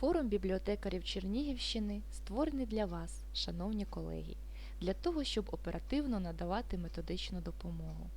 Форум бібліотекарів Чернігівщини створений для вас, шановні колеги, для того, щоб оперативно надавати методичну допомогу.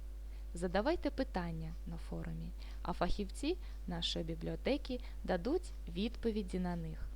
Задавайте питання на форумі, а фахівці нашої бібліотеки дадуть відповіді на них.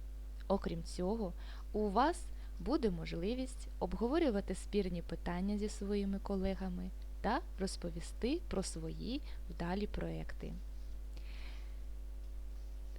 Окрім цього, у вас буде можливість обговорювати спірні питання зі своїми колегами та розповісти про свої вдалі проекти.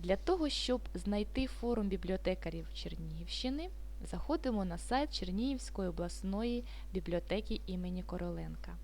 Для того, щоб знайти форум бібліотекарів Чернігівщини, заходимо на сайт Чернігівської обласної бібліотеки імені Короленка.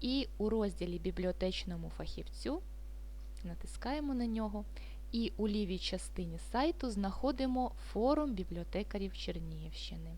І у розділі Бібліотечному фахівцю натискаємо на нього. І у лівій частині сайту знаходимо форум бібліотекарів Чернігівщини.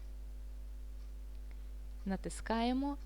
Натискаємо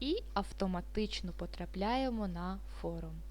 і автоматично потрапляємо на форум.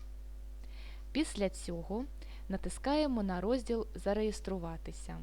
Після цього натискаємо на розділ Зареєструватися.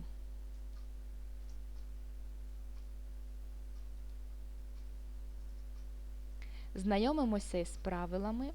Знайомимося із правилами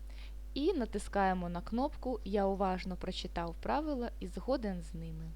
і натискаємо на кнопку Я уважно прочитав правила і згоден з ними.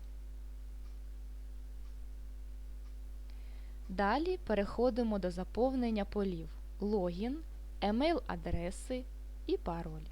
Далі переходимо до заповнення полів логін, емейл-адреси і пароль.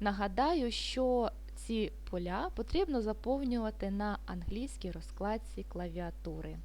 Нагадаю, що ці поля потрібно заповнювати на англійській розкладці клавіатури.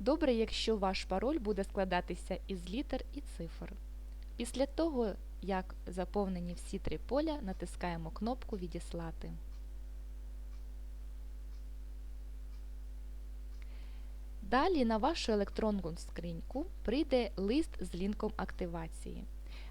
Добре, якщо ваш пароль буде складатися із літер і цифр. Після того, як заповнені всі три поля, натискаємо кнопку Відіслати. Далі на вашу електронну скриньку прийде лист з лінком активації.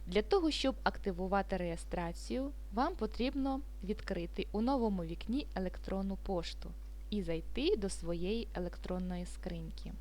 Для того, щоб активувати реєстрацію, вам потрібно відкрити у новому вікні електронну пошту і зайти до своєї електронної скриньки.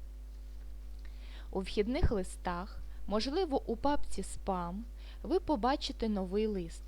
У вхідних листах, можливо, у папці Спам, ви побачите новий лист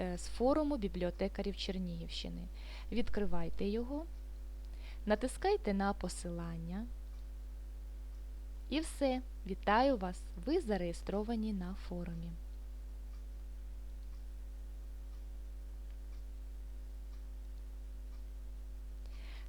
е, з форуму бібліотекарів Чернігівщини. Відкривайте його, натискайте на посилання. І все. Вітаю вас! Ви зареєстровані на форумі.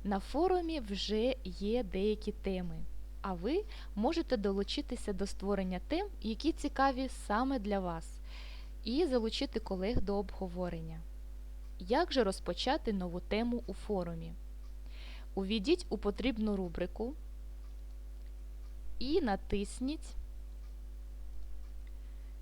На форумі вже є деякі теми, а ви можете долучитися до створення тем, які цікаві саме для вас, і залучити колег до обговорення. Як же розпочати нову тему у форумі? Увійдіть у потрібну рубрику і натисніть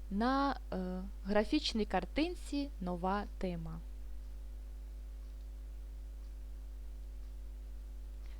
на е, графічній картинці Нова тема.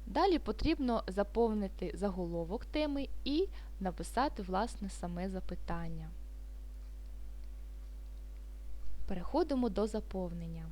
Далі потрібно заповнити заголовок теми і написати власне саме запитання. Переходимо до заповнення.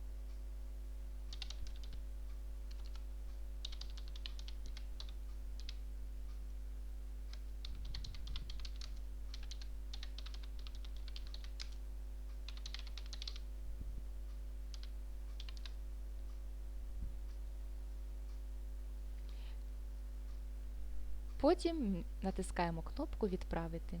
Потім натискаємо кнопку Відправити.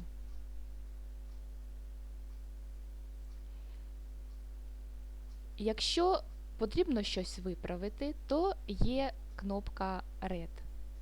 Якщо потрібно щось виправити, то є кнопка Red.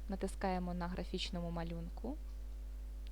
Натискаємо на графічному малюнку,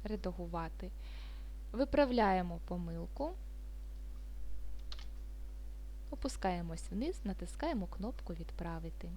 редагувати, виправляємо помилку, опускаємось вниз, натискаємо кнопку Відправити.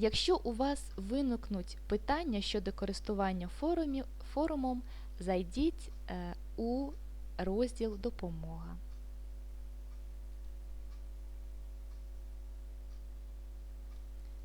Якщо у вас виникнуть питання щодо користування форумі, форумом, зайдіть е, у розділ Допомога.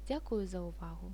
Дякую за увагу!